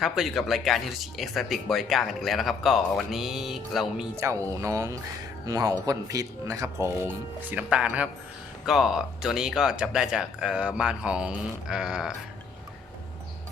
ครับก็อยู่กับรายการ h i ชิเอ็กซ์ติกบอยก้ากันอีกแล้วนะครับ ก็วันนี้เรามีเจ้าน้องงูเห่าพ่นพิษนะครับ ผมสีน้ำตาลนะครับ ก็ตัวนี้ก็จับได้จากบ้านของเอ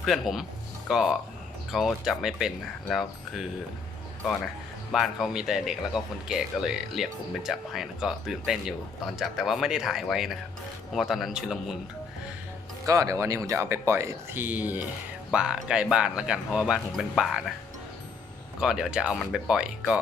เพื่อนผมก็เขาจับไม่เป็นนะแล้วคือก็นะบ้านเขามีแต่เด็กแล้วก็คนแก่ก็เลยเรียกผมไปจับให้นะก็ตื่นเต้นอยู่ตอนจับแต่ว่าไม่ได้ถ่ายไว้นะครับเพราะว่าตอนนั้นชุลมุนก็เดี๋ยววันนี้ผมจะเอาไปปล่อยที่ ป่าใกล้บ้านแล้วกัน เพราะว่าบ้านผมเป็นป่านะ ก็เดี๋ยวจะเอามันไปปล่อยก็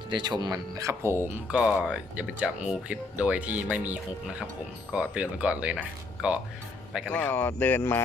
จะได้ชมมันนะครับผมก็อย่าไปจับงูพิษโดยที่ไม่มีฮุกนะครับ ผมก็เตือนไว้ก่อนเลยนะ ก็ไปกันเลยก็เดินมา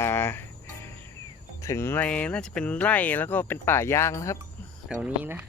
ถึงในน่าจะเป็นไร่แล้วก็เป็นป่ายางนะครับแถวนี้นะ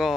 ก็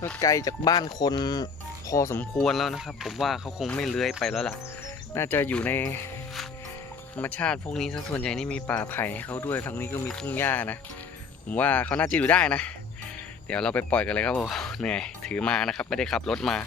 ก็ไกลจากบ้านคนพอสมควรแล้วนะครับ ผมว่าเขาคงไม่เลื้อยไปแล้วล่ะ น่าจะอยู่ใน รรมชาติพวกนี้ส่วนใหญ่นี่มีป่าไผ่ให้เขาด้วยทางนี้ก็มีทุ่งหญ้านะ ผมว่าเขาน่าจะอยู่ได้นะ เดี๋ยวเราไปปล่อยกันเลยครับผมเหนื่อยถือมานะครับ ไม่ได้ขับรถมา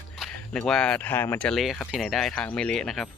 นึกว่าทางมันจะเละครับที่ไหนได้ทางไม่เละนะครับ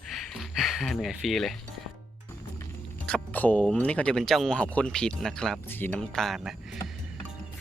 เหนื่อยฟรีเลย ครับผมนี่ก็จะเป็นเจ้างูเห่าพ่นพิษนะครับ สีน้ำตาลนะ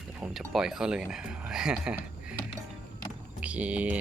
เดี๋ยวผมจะปล่อยเขาเลยนะโอเค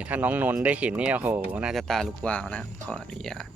ถ้าน้องนนท์ได้เห็นเนี่ยโอ้โหน่าจะตาลุกวาวนะขออนุญาต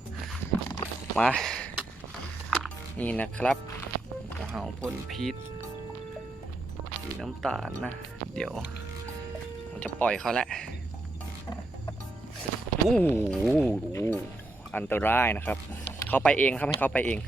มา นี่นะครับเห่าพ่นพิษสีน้ำตาลนะ เดี๋ยวผมจะปล่อยเขาแล้วอู้หูอันตรายนะครับ เขาไปเองครับให้เขาไปเอง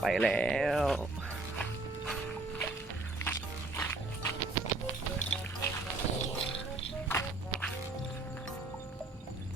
ไปแล้ว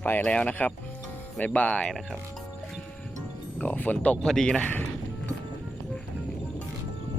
ไปแล้วนะครับ บ๊ายบายนะครับ ก็ฝนตกพอดีนะ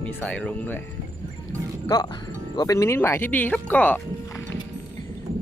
มีสายรุ้งด้วย ก็ว่าเป็นมินิหมายที่ดีครับก็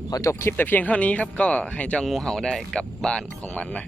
ขอจบคลิปแต่เพียงเท่านี้ครับ ก็ให้เจ้างูเห่าได้กลับบ้านของมันนะ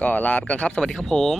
ก็ลาไปกันครับ สวัสดีครับผม